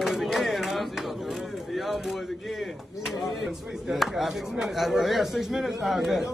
Boys again, huh? Y'all boys again. Sweet Steph, you got six minutes. I got six minutes? All right, bet.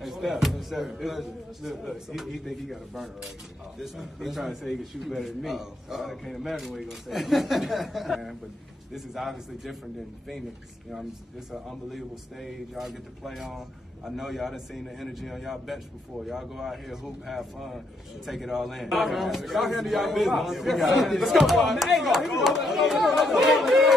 Hey Steph, Steph, look, look, he, he think he got a burner right here. Oh. This one. He trying to say he can shoot better than me. Uh-oh. So I can't imagine what he gonna say. Man, but this is obviously different than Phoenix. You know, I'm, is an unbelievable stage. Y'all get to play on. I know y'all done seen the energy on y'all bench before. Y'all go out here, hoop, have fun, and take it all in. Y'all handle y'all business. Let's go, man.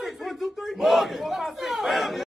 six. One, two, three.